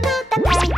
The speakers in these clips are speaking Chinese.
年度大派对，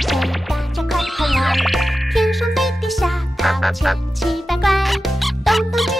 大家快快来！天上飞地下跑，千奇百怪，东东举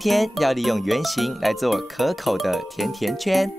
天要利用圆形来做可口的甜甜圈，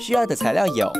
需要的材料有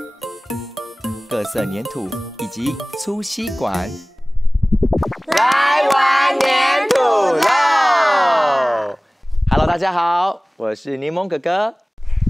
各色粘土以及粗吸管。来玩粘土喽！Hello，大家好，我是柠檬哥哥。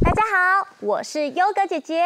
大家好，我是优格姐姐。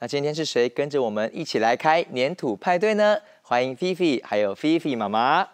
那今天是谁跟着我们一起来开粘土派对呢？欢迎菲菲还有菲菲妈妈。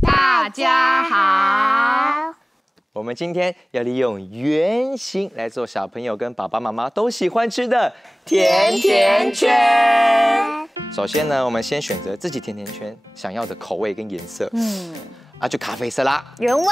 大家好，我们今天要利用圆形来做小朋友跟爸爸妈妈都喜欢吃的甜甜圈。首先呢，我们先选择自己甜甜圈想要的口味跟颜色，嗯，啊，就咖啡色啦，原味。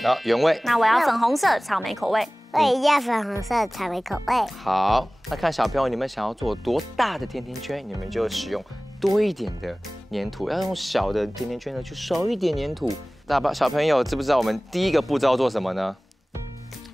然后原味。那我要粉红色草莓口味。我也要粉红色草莓口味。好，那看小朋友你们想要做多大的甜甜圈，你们就使用多一点的粘土；要用小的甜甜圈呢，就少一点粘土。大爸小朋友知不知道我们第一个步骤要做什么呢？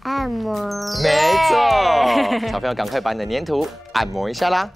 按摩，没错，小朋友赶快把你的粘土按摩一下啦。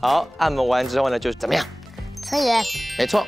好，按摩完之后呢，就是怎么样？搓圆，没错，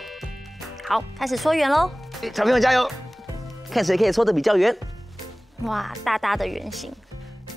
好，开始搓圆喽。小朋友加油，看谁可以搓得比较圆。哇，大大的圆形。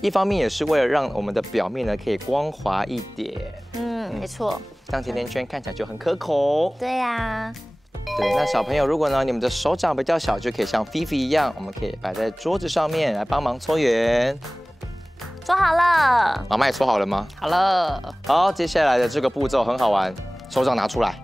一方面也是为了让我们的表面呢可以光滑一点，嗯，没错。这样甜甜圈看起来就很可口。对呀、对，那小朋友如果呢你们的手掌比较小，就可以像菲菲一样，我们可以摆在桌子上面来帮忙搓圆。搓好了。妈妈也搓好了吗？好了。好，接下来的这个步骤很好玩，手掌拿出来，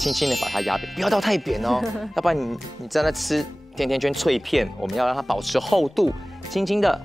轻轻的把它压扁，不要到太扁哦，要不然你你在那吃甜甜圈脆片，我们要让它保持厚度，轻轻的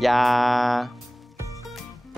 压，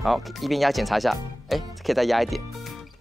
好，一边压检查一下，哎，可以再压一点，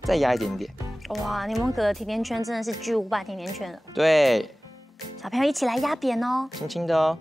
再压一点点，哇，柠檬哥的甜甜圈真的是巨无霸甜甜圈了。对，小朋友一起来压扁哦，轻轻的哦，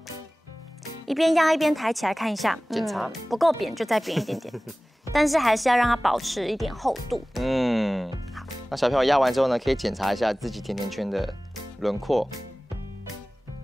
一边压一边抬起来看一下，检查。不够扁就再扁一点点，但是还是要让它保持一点厚度。嗯，好，那小朋友压完之后呢，可以检查一下自己甜甜圈的轮廓，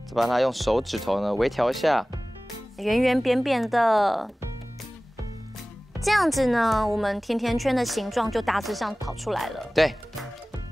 再把它用手指头呢微调一下。圆圆扁扁的，这样子呢，我们甜甜圈的形状就大致上跑出来了。对，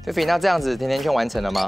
菲菲，那这样子甜甜圈完成了吗？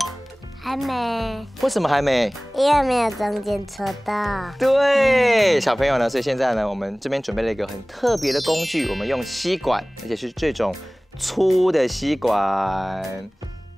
还没，为什么还没？因为没有中间车道。对，小朋友呢，所以现在呢，我们这边准备了一个很特别的工具，我们用吸管，而且是这种粗的吸管。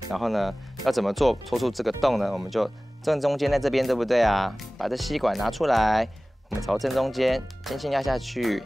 然后呢，要怎么做戳出这个洞呢？我们就正中间在这边，对不对啊？把这吸管拿出来，我们朝正中间轻轻压下去，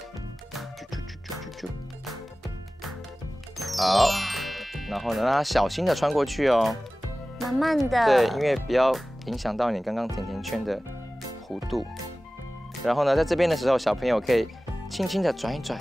然后呢，让它小心的穿过去哦。慢慢的，对，因为不要影响到你刚刚甜甜圈的弧度。然后呢，在这边的时候，小朋友可以轻轻的转一转。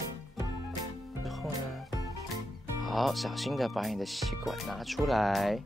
然后呢，好，小心的把你的吸管拿出来。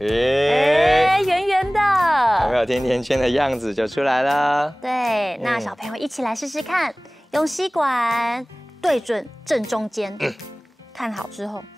诶、圆，圆的有没。有甜甜圈的样子就出来了？对，那嗯小朋友一起来试试看，用吸管对准正中间，看好之后，嘿，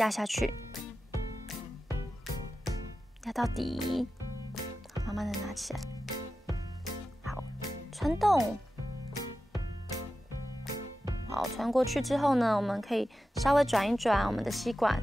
压下去，压到底，慢慢的拿起来，好，穿洞。好，穿过去之后呢，我们可以稍微转一转我们的吸管，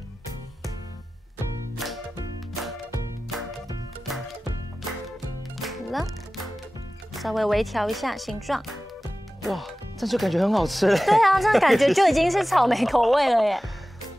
好了，稍微微调一下形状。哇，这就感觉很好吃嘞。对啊，这样感觉 就已经是草莓口味了耶。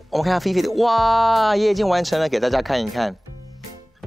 我们看下菲菲的，哇，也已经完成了，给大家看一看。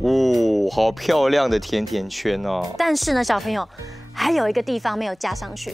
哦，好漂亮的甜甜圈哦。但是呢，小朋友还有一个地方没有加上去，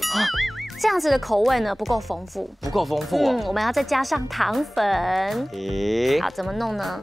这样子的口味呢不够丰富。不够丰富嗯，哦。我们要再加上糖粉。诶、好，怎么弄呢？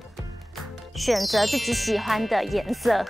选择自己喜欢的颜色，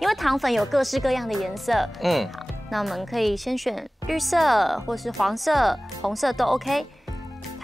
因为糖粉有各式各样的颜色。嗯，好那我们可以先选绿色，或是黄色、红色都 OK。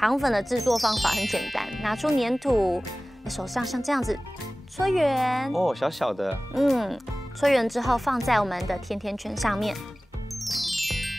糖粉的制作方法很简单，拿出粘土，手上像这样子搓圆，哦，小小的，嗯，搓圆之后放在我们的甜甜圈上面，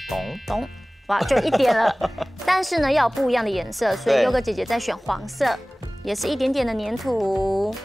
咚咚？哇，就一点了。但是呢，要有不一样的颜色，所以对优哥姐姐在选黄色，也是一点点的粘土。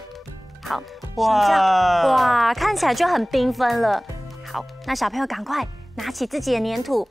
好，哇，哇，看起来就很缤纷了。好，那小朋友赶快拿起自己的粘土，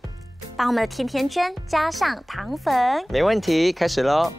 把我们的甜甜圈加上糖粉。没问题，开始喽。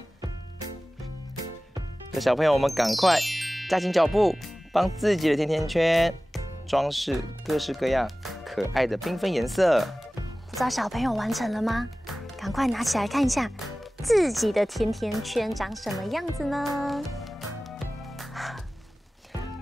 那小朋友，我们赶快加紧脚步，帮自己的甜甜圈装饰各式各样可爱的缤纷颜色。不知道小朋友完成了吗？赶快拿起来看一下自己的甜甜圈长什么样子呢？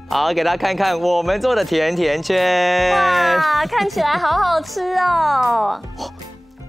好，给大家看看我们做的甜甜圈。哇，看起来好好吃哦！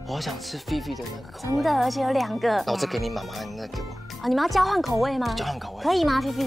我好想吃菲菲的那个口味。真的，而且有两个。那我再给你妈妈，那给我哦，你们要交换口味吗？交换口味。可以吗，菲菲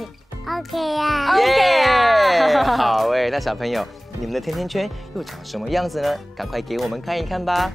？OK 呀、OK 啊耶好哎，那小朋友，你们的甜甜圈又长什么样子呢？赶快给我们看一看吧。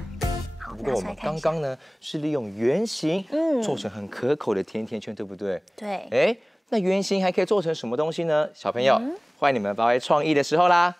好，不过我们刚刚呢是利用圆形，嗯做成很可口的甜甜圈，对不对？对，哎，那圆形还可以做成什么东西呢？小朋友，嗯欢迎你们发挥创意的时候啦。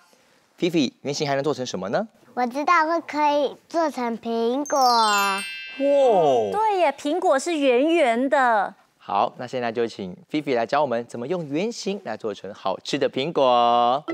菲菲，圆形还能做成什么呢？我知道会可以做成苹果，哇，对耶，苹果是圆圆的。好，那现在就请菲菲来教我们怎么用圆形来做成好吃的苹果。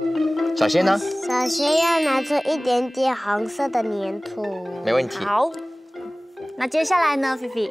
首先呢？首先要拿出一点点红色的粘土，没问题。好，那接下来呢，菲菲？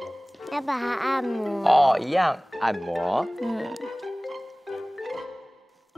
要把它按摩。哦，一样按摩。嗯，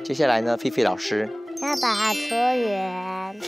接下来呢，菲菲老师要把它搓圆，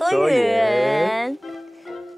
搓搓圆，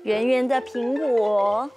圆圆的苹果，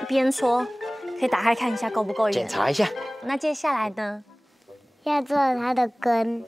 一边搓，可以打开看一下够不够圆。检查一下那接下来呢？要做它的根，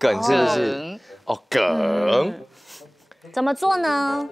梗是不是？哦，梗。怎么做呢？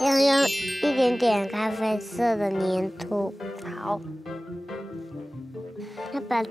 要用一点点咖啡色的粘土，好，要把它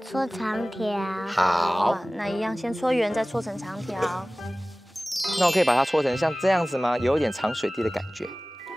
搓长条。好，，那一样先搓圆，再搓成长条。那我可以把它搓成像这样子吗？有一点长水滴的感觉。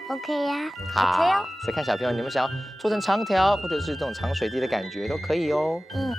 OK 呀、好 OK 哦所以看小朋友，你们想要搓成长条，或者是这种长水滴的感觉都可以哦。嗯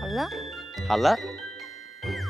好了，好了，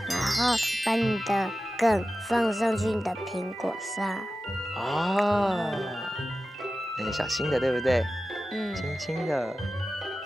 然后把你的梗放上去你的苹果上。啊，那些小心的，对不对？嗯，轻轻的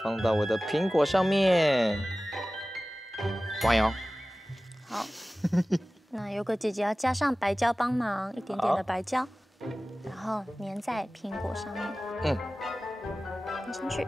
放到我的苹果上面。哇哟，好。那有个姐姐要加上白胶帮忙，一点点的白胶，然后粘在苹果上面，嗯，粘上去。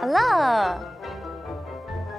好了，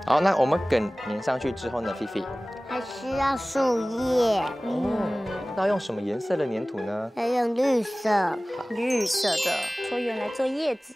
好，那我们梗粘上去之后呢，菲菲，还需要树叶，嗯，那要用什么颜色的粘土呢？要用绿色。绿色的搓圆来做叶子。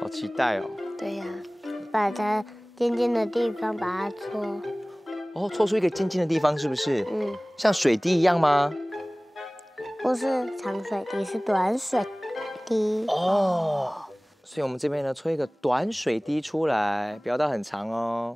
好期待哦！对呀、把它尖尖的地方把它搓，哦，搓出一个尖尖的地方，是不是？嗯，像水滴一样吗？不是长水滴，是短水滴。哦，所以我们这边呢，搓一个短水滴出来，不要到很长哦。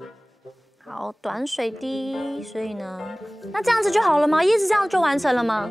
好，短水滴，所以呢，那这样子就好了吗？一直这样就完成了吗？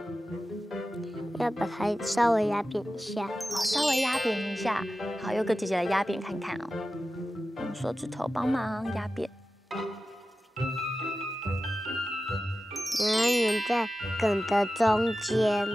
要把它稍微压扁一下，好，稍微压扁一下。好，有个姐姐来压扁看看哦，用手指头帮忙压扁。然后粘在梗的中间。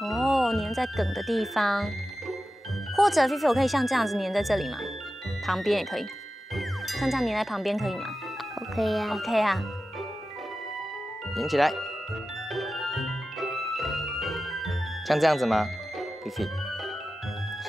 哦，粘在梗的地方，或者菲菲，我可以像这样子粘在这里吗？旁边也可以，像这样粘在旁边可以吗？OK 呀、？OK 啊，粘起来，像这样子吗？菲菲，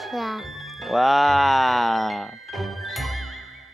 是啊，哇，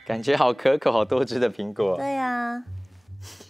感觉好可口、好多汁的苹果，对呀、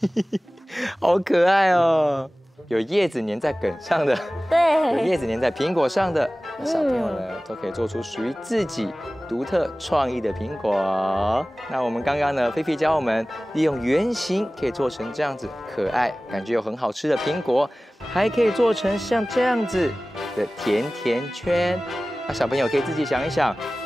好可爱哦！有叶子粘在梗上的，对有对，叶子粘在苹果上的，小朋友呢都可以做出属于自己独特创意的苹果。那我们刚刚呢，菲菲教我们利用圆形可以做成这样子可爱，感觉又很好吃的苹果，还可以做成像这样子的甜甜圈。那小朋友可以自己想一想，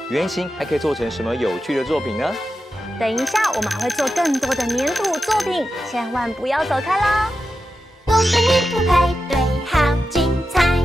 圆形还可以做成什么有趣的作品呢？等一下我们还会做更多的粘土千万不要走开喽。动动粘土派对好精彩。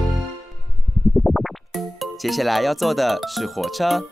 接下来要做的是火车，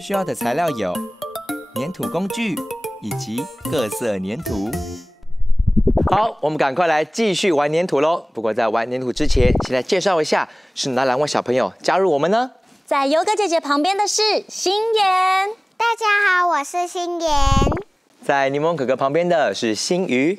需要的材料有粘土工具以及各色粘土。好，我们赶快来继续玩粘土喽。不过在玩粘土之前，先来介绍一下是哪两位小朋友加入我们呢？在优哥姐姐旁边的是心妍，大家好，我是心妍。在柠檬哥哥旁边的是新鱼。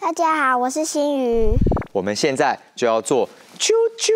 大家好，我是心瑜。我们现在就要做啾啾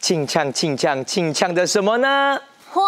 庆呛庆呛庆呛的什么呢？火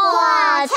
车。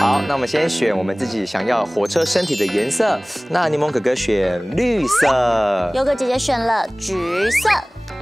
好，那我们先选我们自己想要火车身体的颜色。那柠檬哥哥选绿色，优哥姐姐选了橘色，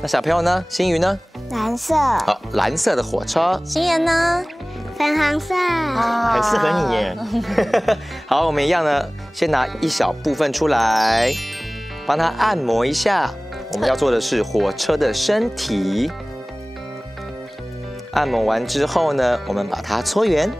那小朋友呢？新鱼呢？蓝色、好，蓝色的火车，心妍呢？粉红色、很适合你耶。好，我们一样呢，先拿一小部分出来，帮它按摩一下。我们要做的是火车的身体。按摩完之后呢，我们把它搓圆，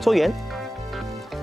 搓圆。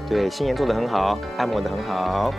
对，心妍做的很好，按摩的很好。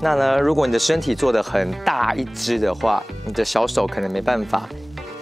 那呢，如果你的身体做的很大一只的话，你的小手可能没办法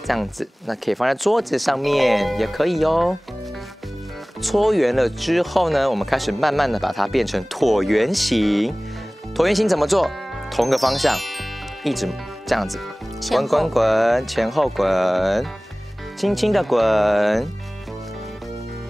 这样子，那可以放在桌子上面也可以哦。搓圆了之后呢，我们开始慢慢的把它变成椭圆形。椭圆形怎么做？同个方向，一直这样子，滚滚滚，前后滚，轻轻的滚，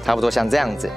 差不多像这样子，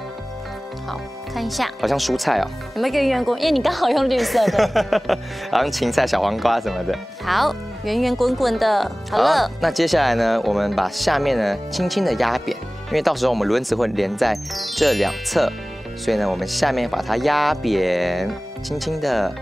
好看一下好像蔬菜哦，有没有一个圆滚？因为你刚好用绿色的。好像芹菜、小黄瓜什么的。好，圆圆滚滚的，好了。那接下来呢，我们把下面呢轻轻的压扁，因为到时候我们轮子会连在这两侧，所以呢，我们下面把它压扁，轻轻的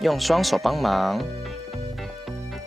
用双手帮忙，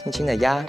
轻轻的压，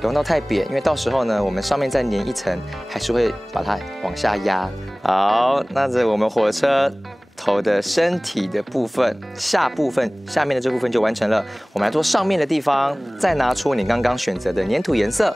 不用到太扁，因为到时候呢，我们上面再粘一层，还是会把它往下压。好，那这我们火车头的身体的部分，下部分下面的这部分就完成了。我们来做上面的地方，再拿出你刚刚选择的粘土颜色，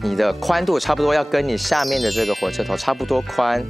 你的宽度差不多要跟你下面的这个火车头差不多宽，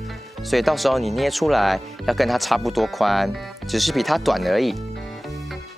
所以到时候你捏出来要跟它差不多宽，只是比它短而已，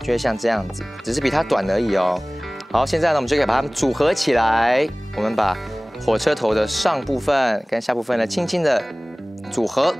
就会像这样子，只是比它短而已哦。好，现在呢，我们就可以把它们组合起来。我们把火车头的上部分跟下部分呢，轻轻的组合。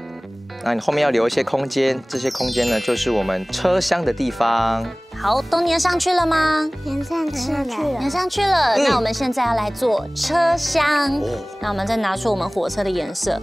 那你后面要留一些空间，这些空间呢，就是我们车厢的地方。好，都粘上去了吗？粘上去了。粘上去了。嗯那我们现在要来做车厢。那我们再拿出我们火车的颜色，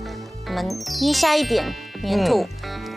我们捏下一点粘土，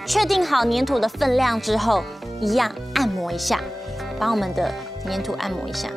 确定好粘土的分量之后，一样按摩一下，把我们的粘土按摩一下。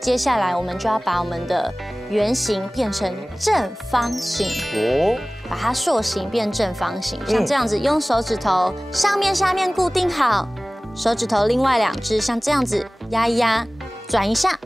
接下来我们就要把我们的圆形变成正方形。哦，把它塑形变正方形，像嗯这样子，用手指头上面下面固定好，手指头另外两只像这样子压一压，转一下，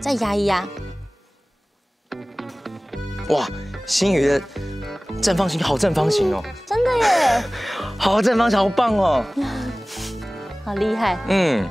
再压一压，哇，新宇的正方形好正方形哦，真的耶，好正方形，好棒哦。好厉害！嗯，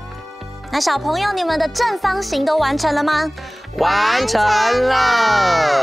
那小朋友，你们的正方形都完成了吗？完成了。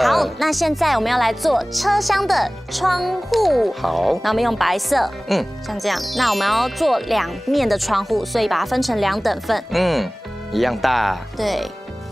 好，，那现在我们要来做车厢的窗户。好，那我们用白色，嗯像这样。那我们要做两面的窗户，所以把它分成两等份。嗯，一样大。对，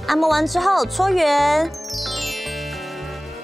按摩完之后搓圆，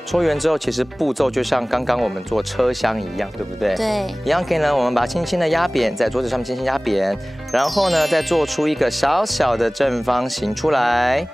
搓圆之后，其实步骤就像刚刚我们做车厢一样，对不对？。对，一样可以呢，我们把它轻轻的压扁，在桌子上面轻轻压扁，然后呢，再做出一个小小的正方形出来。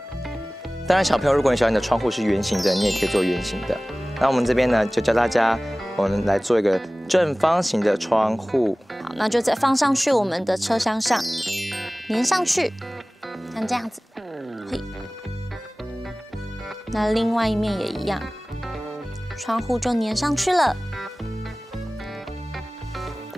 当然，小朋友，如果你喜欢你的窗户是圆形的，你也可以做圆形的。那我们这边呢，就教大家，我们来做一个正方形的窗户。好，那就再放上去我们的车厢上，粘上去，像这样子。嘿，那另外一面也一样，窗户就粘上去了。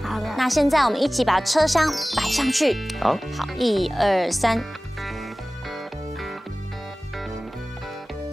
好了，那现在我们一起把车厢摆上去。好，好，一二三。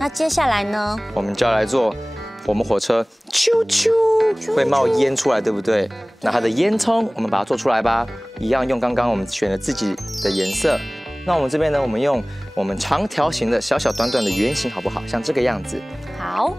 那接下来呢？我们就要来做我们火车啾啾会冒烟出来，对不对？那它的烟囱，我们把它做出来吧。一样用刚刚我们选的自己的颜色。那我们这边呢，我们用我们长条形的小小短短的圆形，好不好？像这个样子。好，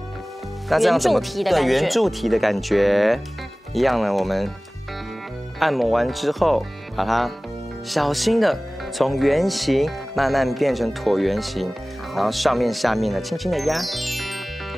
那这样怎么对圆柱体的感觉？一样呢，我们按摩完之后，把它小心的从圆形慢慢变成椭圆形。然后上面下面呢轻轻的压。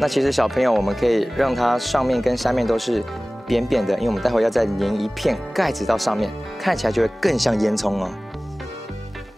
那其实小朋友，我们可以让它上面跟下面都是扁扁的，因为我们待会要再粘一片盖子到上面，看起来就会更像烟囱哦。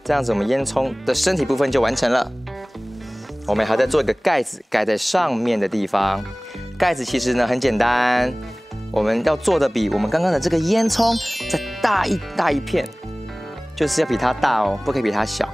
这样子，我们烟囱的身体部分就完成了。我们还在做一个盖子，盖在上面的地方。盖子其实呢很简单，我们要做的比我们刚刚的这个烟囱再大一大一片，就是要比它大哦，不可以比它小。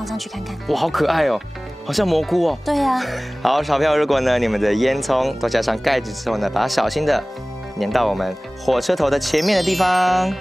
放上去看看。哇，好可爱哦，好像蘑菇哦。对呀、好，小朋友，如果呢你们的烟囱都加上盖子之后呢，把它小心的粘到我们火车头的前面的地方，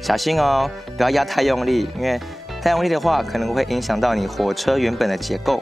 小心哦，不要压太用力，因为太用力的话可能会影响到你火车原本的结构。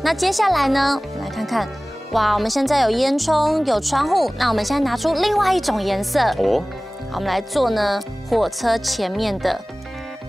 那接下来呢，我们来看看，哇，我们现在有烟囱，有窗户，那我们现在拿出另外一种颜色，哦，好，我们来做呢火车前面的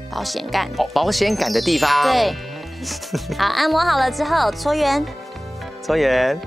保险杆。哦，保险杆的地方。，对，好，按摩好了之后搓圆。搓圆。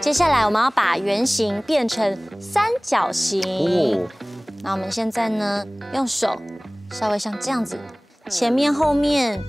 接下来我们要把圆形变成三角形。哦，那我们现在呢，用手稍微像这样子，前面后面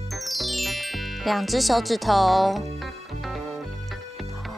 两只手指头。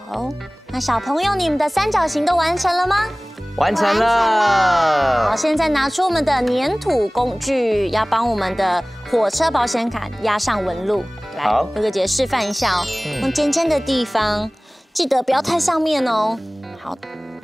好，那小朋友，你们的三角形都完成了吗？完成了好，了。现在拿出我们的粘土工具，要帮我们的火车保险卡压上纹路。来，哥哥姐示范一下哦，嗯用尖尖的地方，记得不要太上面哦。好，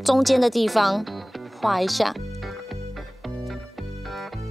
中间的地方画一下，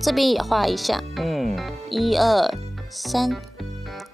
这边也画一下，嗯，一二三，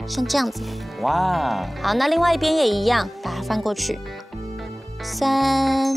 像这样子。哇，好，那另外一边也一样，把它翻过去，三，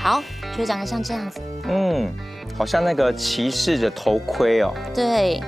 好，就会长得像这样子。嗯，好像那个骑士的头盔哦。对，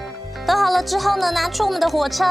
都好了之后呢，拿出我们的火车，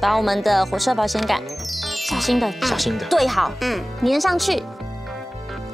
把我们的火车保险杆小心的小心的，对好，嗯，粘上去。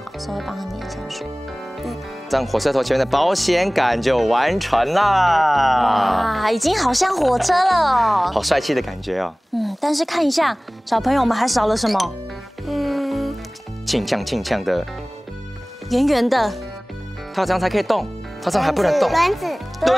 好，稍微帮它粘上去。嗯这样火车头前面的保险杆就完成啦。哇，已经好像火车了哦。好帅气的感觉哦，嗯，但是看一下，小朋友，我们还少了什么？嗯，庆呛庆呛的，圆圆的。它这样才可以动，它这样还不能动。轮子，对，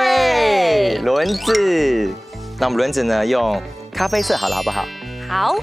轮子。那我们轮子呢，用咖啡色好了，好不好？好，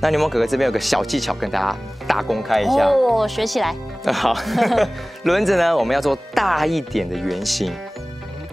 那柠檬哥哥这边有个小技巧跟大家大公开一下。哦，学起来。好，轮子呢，我们要做大一点的圆形，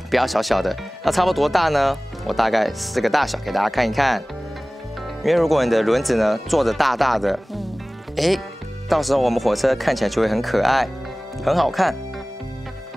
不要小小的。要差不多多大呢？我大概四个大小给大家看一看。因为如果你的轮子呢做的大大的，嗯，哎，到时候我们火车看起来就会很可爱，很好看。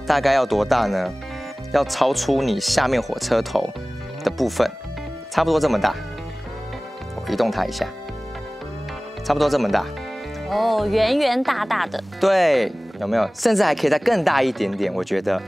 大概要多大呢？要超出你下面火车头的部分，差不多这么大。我移动它一下，差不多这么大。哦，圆圆大大的。对，有没有？甚至还可以再更大一点点，我觉得。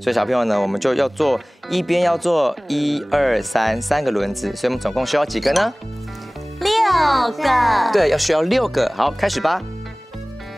所以小朋友呢，我们就要做一边要做一二三三个轮子，所以我们总共需要几个呢？六个。对，要需要六个。好，开始吧。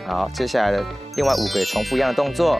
好，接下来的另外五个也重复一样的动作，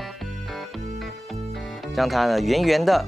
让它呢圆圆的，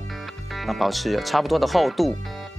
那保持有差不多的厚度。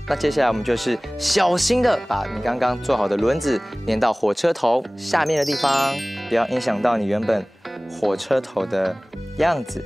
那接下来我们就是小心的把你刚刚做好的轮子粘到火车头下面的地方，不要影响到你原本火车头的样子。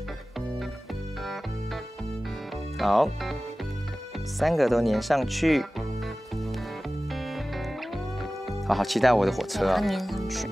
好，三个都粘上去。好好期待我的火车啊！粘上去。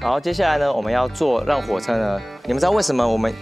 好，接下来呢，我们要做让火车呢，你们知道为什么我们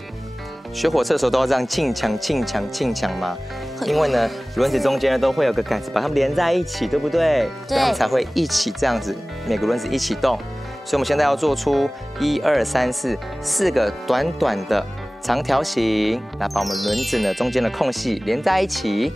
学火车的时候都要这样庆抢、庆抢、庆抢吗？因为呢，轮子中间呢都会有个杆子把它们连在一起，对不对？对所以它们才会一起这样子，每个轮子一起动。所以我们现在要做出一二三四四个短短的长条形，来把我们轮子呢中间的空隙连在一起，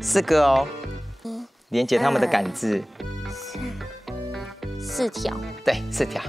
四个哦，连接它们的杆子，四条，对，四条。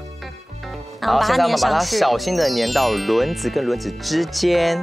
然后把它现在我们把它。小心的粘到轮子跟轮子之间，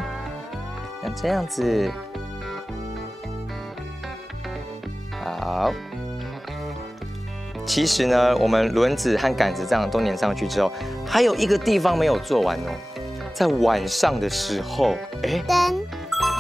像这样子。好。其实呢，我们轮子和杆子这样都粘上去之后，还有一个地方没有做完哦，在晚上的时候，哎，灯，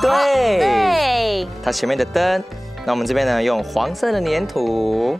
对，对，它前面的灯。那我们这边呢，用黄色的粘土。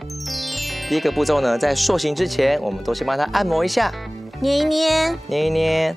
第一个步骤呢，在塑形之前，我们都先帮它按摩一下。捏一捏。捏一捏。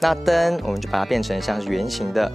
那灯我们就把它变成像是圆形的，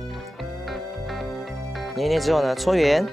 捏一捏之后呢，搓圆，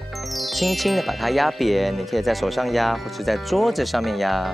轻轻的把它压扁。你可以在手上压，或者在桌子上面压，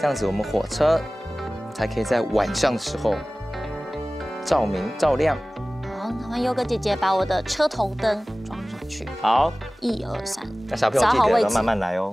这样子我们火车才可以在晚上的时候照明照亮。好，那么优哥姐姐把我的车头灯装上去，好，一二三，那小朋友记得要慢慢来哦。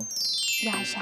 压一下。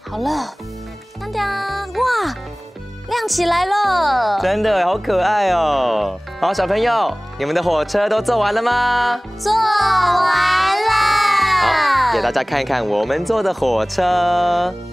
好了，当当，哇，亮起来了，真的好可爱哦！好，小朋友，你们的火车都做完了吗？做完好，了。给大家看一看我们坐的火车。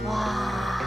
哇，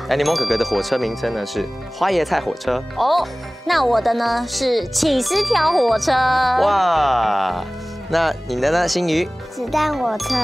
哎，柠檬哥哥的火车名称呢是花椰菜火车。哦，那我的呢是起司条火车。哇，那你的呢，新宇？子弹火车，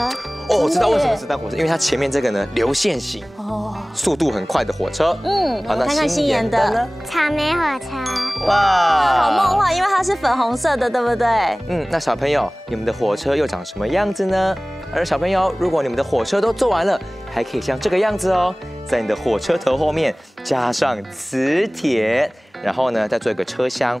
哦，我知道为什么耶子弹火车，因为它前面这个呢流线型，哦，速度很快的火车。嗯，我好，那看看新妍的，呢？草莓火车，哇，好梦。幻，因为它是粉红色的，对不对？嗯，那小朋友，你们的火车又长什么样子呢？而小朋友，如果你们的火车都做完了，还可以像这个样子哦，在你的火车头后面加上磁铁，然后呢，再做一个车厢，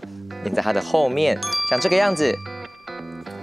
连在它的后面，像这个样子。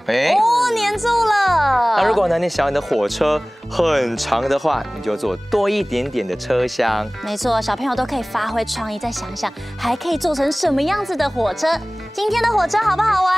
哎，哦，粘住了。那如果呢，你想要你的火车很长的话，你就做多一点点的车厢。没错，小朋友都可以发挥创意，再想想还可以做成什么样子的火车。今天的火车好不好玩？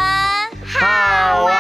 好玩。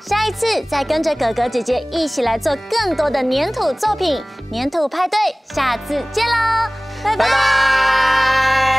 下一次再跟着哥哥姐姐一起来做更多的粘土作品，粘土派对，下次见喽，拜拜拜。拜。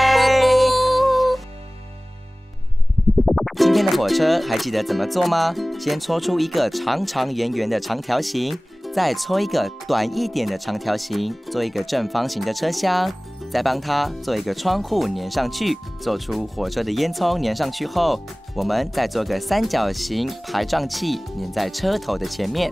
火车还记得怎么做吗？先搓出一个长长圆圆的长条形，再搓一个短一点的长条形，做一个正方形的车厢，再帮它做一个窗户粘上去，做出火车的烟囱粘上去后，我们再做个三角形排障器粘在车头的前面，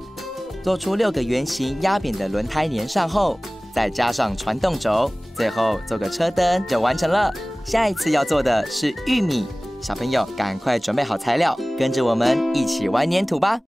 做出六个圆形压扁的轮胎粘上后，再加上传动轴，最后做个车灯就完成了。下一次要做的是玉米。小朋友，赶快准备好材料，跟着我们一起玩粘土吧！